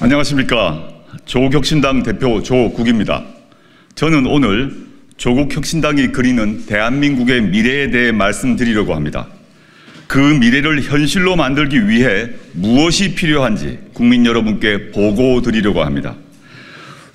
안녕하십니까. 조국혁신당 대표 조국입니다. 저는 오늘 조국혁신당이 그리는 대한민국의 미래에 대해 말씀드리려고 합니다. 그 미래를 현실로 만들기 위해 무엇이 필요한지 국민 여러분께 보고 드리려고 합니다.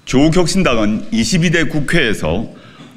조국혁신당은 22대 국회에서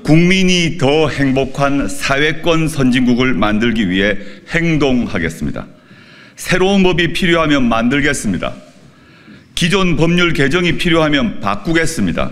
국민이 더 행복한 사회권 선진국을 만들기 위해 행동하겠습니다. 새로운 법이 필요하면 만들겠습니다. 기존 법률 개정이 필요하면 바꾸겠습니다.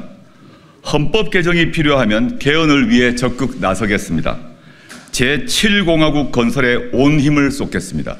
헌법 개정이 필요하면 개헌을 위해 적극 나서겠습니다. 제7공화국 건설에 온 힘을 쏟겠습니다.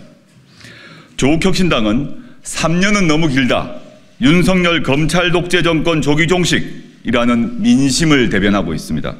조국혁신당은 3년은 너무 길다. 윤석열 검찰 독재 정권 조기 종식이라는 민심을 대변하고 있습니다.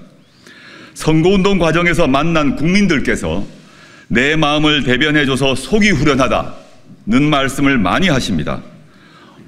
선거운동 과정에서 만난 국민들께서 내 마음을 대변해줘서 속이 후련하다는 말씀을 많이 하십니다.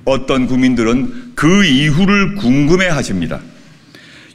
어떤 국민들은 그 이후를 궁금해 하십니다.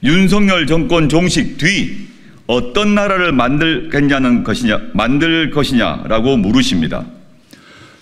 윤석열 정권 종식 뒤 어떤 나라를 만들겠냐는 것이냐, 만들 것이냐라고 물으십니다.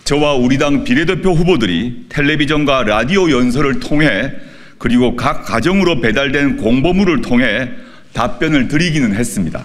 저와 우리 당 비례대표 후보들이 텔레비전과 라디오 연설을 통해 그리고 각 가정으로 배달된 공보물을 통해 답변을 드리기는 했습니다.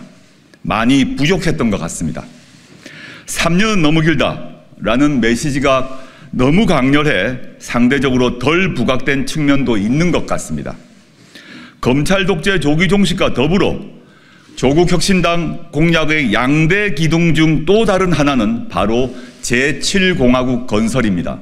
많이 부족했던 것 같습니다. 3년은 너무 길다라는 메시지가 너무 강렬해 상대적으로 덜 부각된 측면도 있는 것 같습니다. 검찰 독재 조기 종식과 더불어 조국 혁신당 공약의 양대 기둥 중 또 다른 하나는 바로 제7공화국 건설입니다.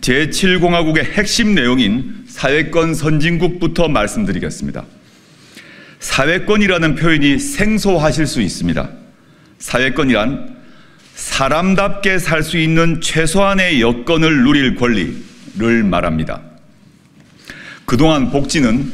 제7공화국의 핵심 내용인 사회권 선진국부터 말씀드리겠습니다. 사회권이라는 표현이 생소하실 수 있습니다. 사회권이란 사람답게 살 수 있는 최소한의 여건을 누릴 권리를 말합니다. 그동안 복지는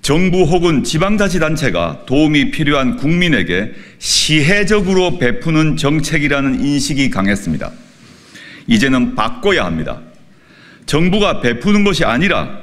정부 혹은 지방자치단체가 도움이 필요한 국민에게 시혜적으로 베푸는 정책이라는 인식이 강했습니다. 이제는 바꿔야 합니다. 정부가 베푸는 것이 아니라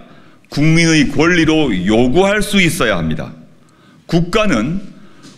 국민의 권리로 요구할 수 있어야 합니다. 국가는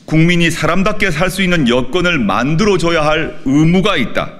국민이 사람답게 살 수 있는 여건을 만들어줘야 할 의무가 있다.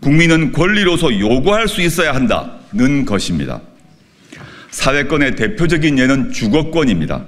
국민은 권리로서 요구할 수 있어야 한다는 것입니다. 사회권의 대표적인 예는 주거권입니다.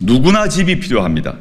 누구나 집이 필요합니다.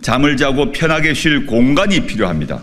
잠을 자고 편하게 쉴 공간이 필요합니다.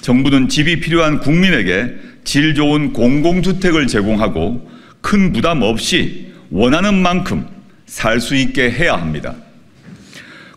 정부는 집이 필요한 국민에게 질 좋은 공공주택을 제공하고 큰 부담 없이 원하는 만큼 살 수 있게 해야 합니다.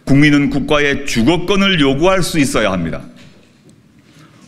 국민은 국가의 주거권을 요구할 수 있어야 합니다.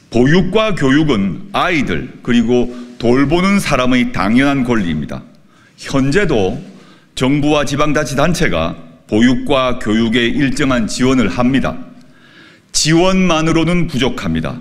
보육과 교육은 아이들 그리고 돌보는 사람의 당연한 권리입니다. 현재도 정부와 지방자치단체가 보육과 교육에 일정한 지원을 합니다. 지원만으로는 부족합니다.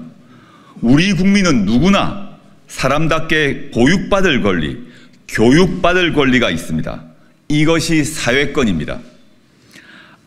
우리 국민은 누구나 사람답게 보육받을 권리, 교육받을 권리가 있습니다. 이것이 사회권입니다.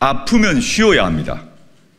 아프면 쉬어야 합니다.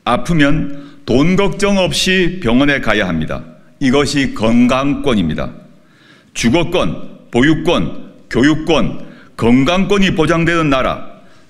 아프면 돈 걱정 없이 병원에 가야 합니다. 이것이 건강권입니다. 주거권, 보육권, 교육권, 건강권이 보장되는 나라,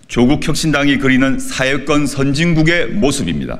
조국 혁신당이 그리는 사회권 선진국의 모습입니다.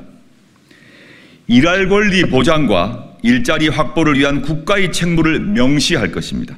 일할 권리 보장과 일자리 확보를 위한 국가의 책무를 명시할 것입니다.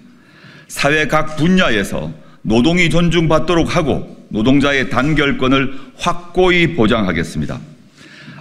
사회 각 분야에서 노동이 존중받도록 하고 노동자의 단결권을 확고히 보장하겠습니다.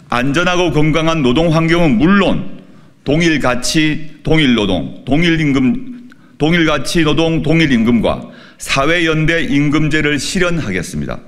안전하고 건강한 노동 환경은 물론 동일 가치, 동일 노동, 동일 임금 동일 가치 노동 동일 임금과 사회연대 임금제를 실현하겠습니다.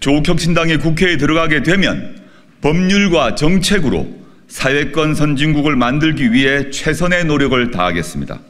조국혁신당이 국회에 들어가게 되면 법률과 정책으로 사회권 선진국을 만들기 위해 최선의 노력을 다하겠습니다.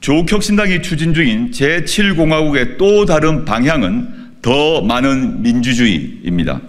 조국혁신당이 추진 중인 제7공화국의 또 다른 방향은 더 많은 민주주의입니다.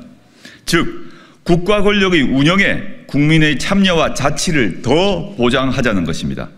즉, 국가 권력의 운영에 국민의 참여와 자치를 더 보장하자는 것입니다.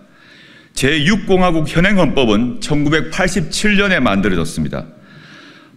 제6공화국 현행헌법은 1987년에 만들어졌습니다.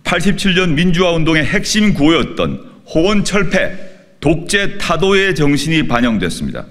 87년 민주화 운동의 핵심 구호였던 호원철폐, 독재 타도의 정신이 반영됐습니다.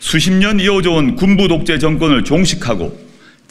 수십 년 이어져 온 군부 독재 정권을 종식하고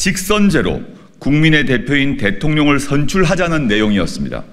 직선제로 국민의 대표인 대통령을 선출하자는 내용이었습니다.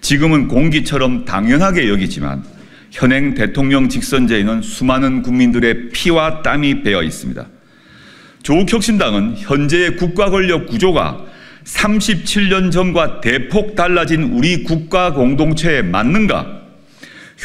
지금은 공기처럼 당연하게 여기지만 현행 대통령 직선제에는 수많은 국민들의 피와 땀이 배어 있습니다. 조국혁신당은 현재의 국가 권력 구조가 37년 전과 대폭 달라진 우리 국가 공동체에 맞는가,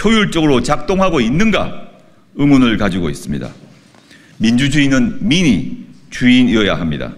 효율적으로 작동하고 있는가 의문을 가지고 있습니다. 민주주의는 민이 주인이어야 합니다.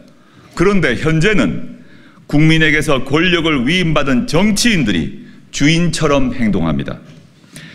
그런데 현재는 국민에게서 권력을 위임받은 정치인들이 주인처럼 행동합니다.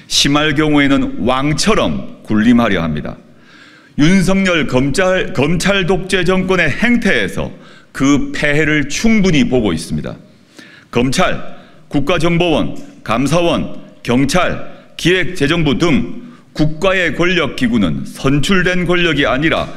심할 경우에는 왕처럼 군림하려 합니다. 윤석열 검찰, 검찰 독재 정권의 행태에서 그 폐해를 충분히 보고 있습니다. 검찰, 국가정보원, 감사원, 경찰, 기획재정부 등 국가의 권력 기구는 선출된 권력이 아니라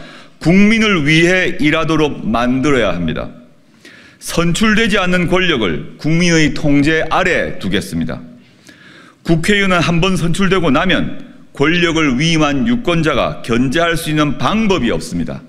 국민을 위해 일하도록 만들어야 합니다. 선출되지 않는 권력을 국민의 통제 아래 두겠습니다. 국회의원은 한 번 선출되고 나면 권력을 위임한 유권자가 견제할 수 있는 방법이 없습니다.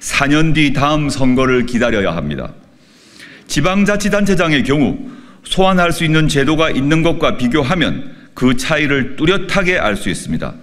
4년 뒤 다음 선거를 기다려야 합니다. 지방자치단체장의 경우 소환할 수 있는 제도가 있는 것과 비교하면 그 차이를 뚜렷하게 알 수 있습니다.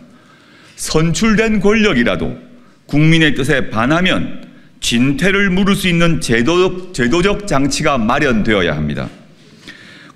선출된 권력이라도 국민의 뜻에 반하면 진퇴를 물을 수 있는 제도적, 제도적 장치가 마련되어야 합니다.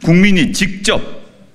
국민이 직접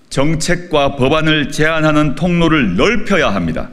정책과 법안을 제안하는 통로를 넓혀야 합니다.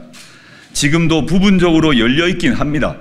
지금도 부분적으로 열려 있긴 합니다.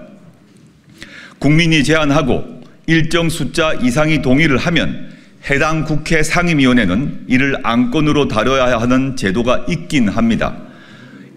국민이 제안하고 일정 숫자 이상이 동의를 하면 해당 국회 상임위원회는 이를 안건으로 다뤄야 하는 제도가 있긴 합니다.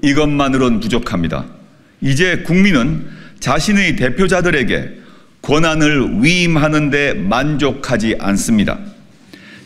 이것만으론 부족합니다. 이제 국민은 자신의 대표자들에게 권한을 위임하는 데 만족하지 않습니다.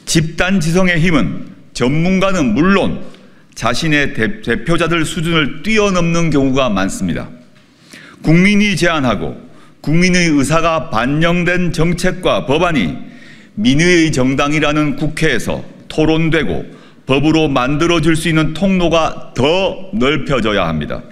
집단 지성의 힘은 전문가는 물론 자신의 대, 표자들 수준을 뛰어넘는 경우가 많습니다. 국민이 제안하고 국민의 의사가 반영된 정책과 법안이 민의의 정당이라는 국회에서 토론되고 법으로 만들어질 수 있는 통로가 더 넓혀져야 합니다.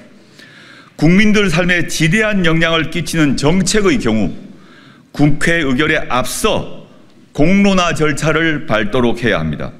국민들 삶에 지대한 영향을 끼치는 정책의 경우 국회 의결에 앞서 공론화 절차를 밟도록 해야 합니다.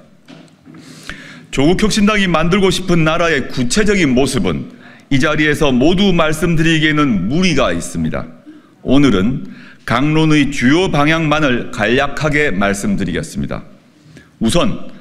조국 혁신당이 만들고 싶은 나라의 구체적인 모습은 이 자리에서 모두 말씀드리기에는 무리가 있습니다. 오늘은 강론의 주요 방향만을 간략하게 말씀드리겠습니다. 우선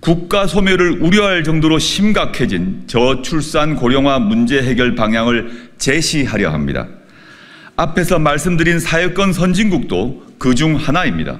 국가 소멸을 우려할 정도로 심각해진 저출산 고령화 문제 해결 방향을 제시하려 합니다. 앞에서 말씀드린 사회권 선진국도 그 중 하나입니다.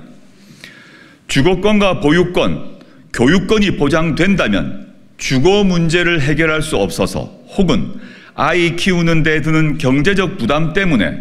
주거권과 보유권, 교육권이 보장된다면 주거 문제를 해결할 수 없어서 혹은 아이 키우는 데 드는 경제적 부담 때문에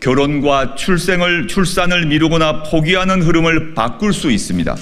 결혼과 출생을 출산을 미루거나 포기하는 흐름을 바꿀 수 있습니다.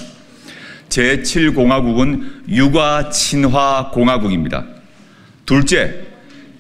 제7공화국은 육아 친화 공화국입니다. 둘째,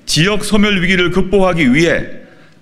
지역 소멸 위기를 극복하기 위해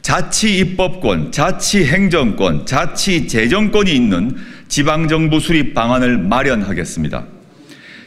자치 입법권, 자치 행정권, 자치 재정권이 있는 지방정부 수립 방안을 마련하겠습니다.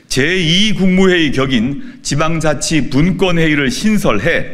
제2국무회의 격인 지방자치 분권회의를 신설해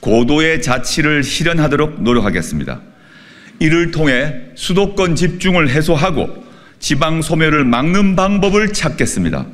고도의 자치를 실현하도록 노력하겠습니다. 이를 통해 수도권 집중을 해소하고 지방 소멸을 막는 방법을 찾겠습니다.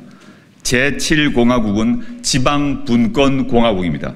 제7공화국은 지방 분권 공화국입니다.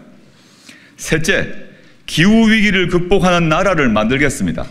셋째, 기후 위기를 극복하는 나라를 만들겠습니다.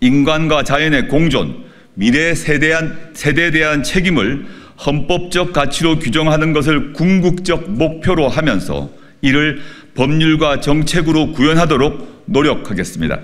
인간과 자연의 공존, 미래 세대한, 세대에 대한 책임을 헌법적 가치로 규정하는 것을 궁극적 목표로 하면서 이를 법률과 정책으로 구현하도록 노력하겠습니다.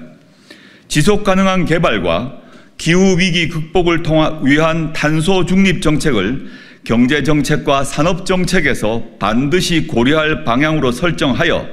지속 가능한 개발과 기후 위기 극복을 위한 탄소 중립 정책을 경제 정책과 산업 정책에서 반드시 고려할 방향으로 설정하여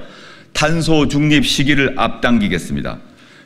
탄소 중립 시기를 앞당기겠습니다.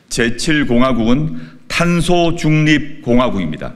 제7공화국은 탄소 중립 공화국입니다.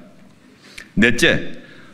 넷째,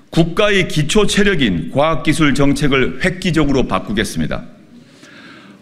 국가의 기초 체력인 과학기술 정책을 획기적으로 바꾸겠습니다.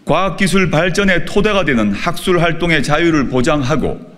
과학기술 발전의 토대가 되는 학술 활동의 자유를 보장하고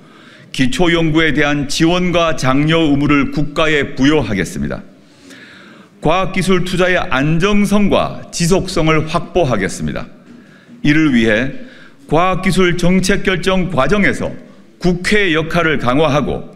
기초 연구에 대한 지원과 장려 의무를 국가에 부여하겠습니다. 과학기술 투자의 안정성과 지속성을 확보하겠습니다. 이를 위해 과학기술 정책 결정 과정에서 국회의 역할을 강화하고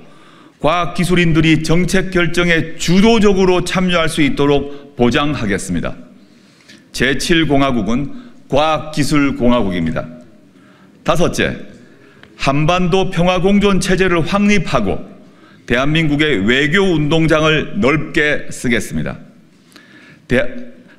과학기술인들이 정책 결정에 주도적으로 참여할 수 있도록 보장하겠습니다. 제7공화국은 과학기술공화국입니다. 다섯째, 한반도 평화공존 체제를 확립하고 대한민국의 외교 운동장을 넓게 쓰겠습니다. 대,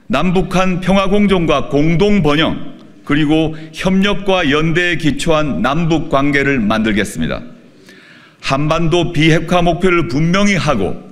남북한 평화공존과 공동번영 그리고 협력과 연대에 기초한 남북 관계를 만들겠습니다. 한반도 비핵화 목표를 분명히 하고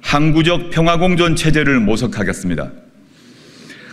항구적 평화공존 체제를 모색하겠습니다.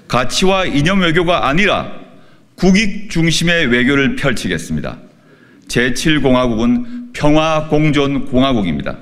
가치와 이념 외교가 아니라 국익 중심의 외교를 펼치겠습니다. 제7공화국은 평화공존공화국입니다.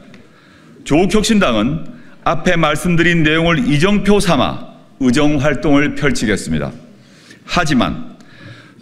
조국혁신당은 앞에 말씀드린 내용을 이정표 삼아 의정활동을 펼치겠습니다. 하지만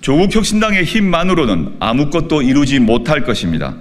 조국혁신당의 힘만으로는 아무것도 이루지 못할 것입니다.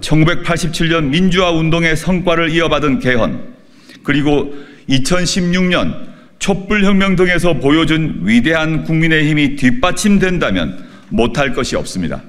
1987년 민주화 운동의 성과를 이어받은 개헌, 그리고 2016년 촛불혁명 등에서 보여준 위대한 국민의 힘이 뒷받침된다면 못할 것이 없습니다.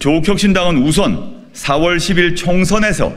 조국혁신당은 우선 4월 10일 총선에서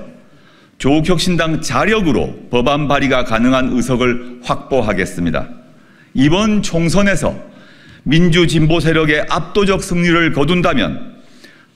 조국혁신당 자력으로 법안 발의가 가능한 의석을 확보하겠습니다. 이번 총선에서 민주진보 세력의 압도적 승리를 거둔다면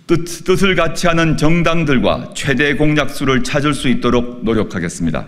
뜻, 뜻을 같이 하는 정당들과 최대 공약수를 찾을 수 있도록 노력하겠습니다.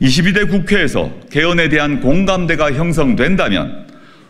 22대 국회에서 개헌에 대한 공감대가 형성된다면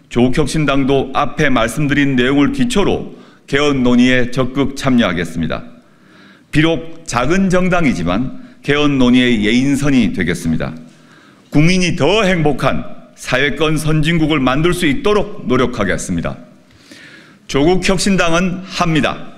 조국혁신당도 앞에 말씀드린 내용을 기초로 개헌 논의에 적극 참여하겠습니다. 비록 작은 정당이지만 개헌 논의의 예인선이 되겠습니다. 국민이 더 행복한 사회권 선진국을 만들 수 있도록 노력하겠습니다. 조국 혁신당은 합니다.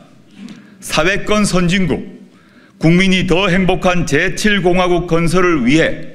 사회권 선진국, 국민이 더 행복한 제7공화국 건설을 위해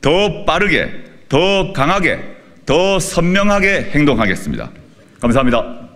더 빠르게, 더 강하게, 더 선명하게 행동하겠습니다. 감사합니다.